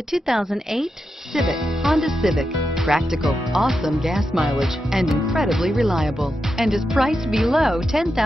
The 2008 Civic, Honda Civic. Practical, awesome gas mileage, and incredibly reliable, and is priced below $10,000.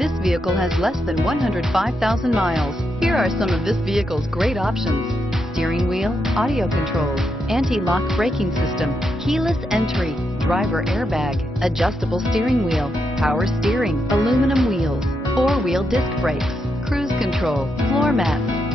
This vehicle has less than 105,000 miles. Here are some of this vehicle's great options. Steering wheel, audio controls, anti-lock braking system, keyless entry, driver airbag, adjustable steering wheel, power steering, aluminum wheels, four-wheel disc brakes, cruise control, floor mats.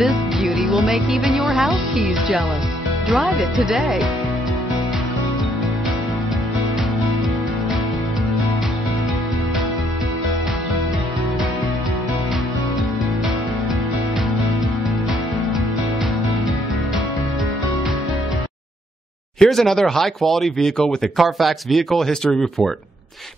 This beauty will make even your house keys jealous. Drive it today. Here's another high quality vehicle with a Carfax Vehicle History Report.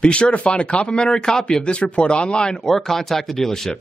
Be sure to find a complimentary copy of this report online or contact the dealership.